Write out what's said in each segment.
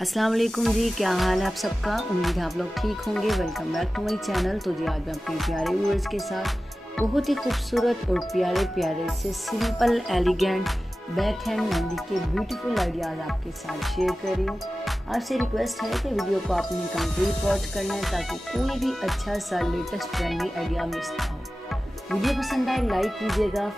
अस्सलाम वालेकुम जी, क्या हाल है आप सबका? उम्मीद है आप लोग ठीक होंगे। Welcome back to my channel तो जी, आज मैं अपने प्यारे व्यूअर्स के साथ बहुत ही खूबसूरत और प्यारे प्यारे से simple elegant back hand mehndi के ब्यूटीफुल आइडियाज़ आपके साथ शेयर कर रही हूँ। आपसे रिक्वेस्ट है कि वीडियो को आपने कंप्लीट वॉच करना है ताकि कोई भी अच्छा सा लेटेस्ट ट्रेंडी आइडिया मिस ना हो। वीडियो पसंद आए लाइक कीजिएगा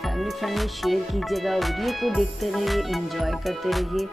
फैमिली फ्रेंड में शेयर कीजिएगा वीडियो को देखते रहिए इंजॉय करते रहिए।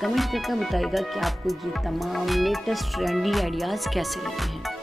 कमेंट करके बताइएगा कि आपको ये तमाम लेटेस्ट ट्रेंडी आइडियाज़ कैसे लगे हैं।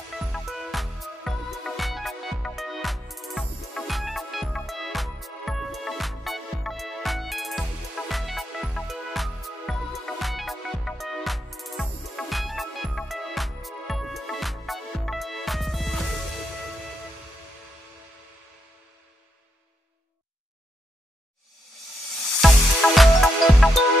Bye.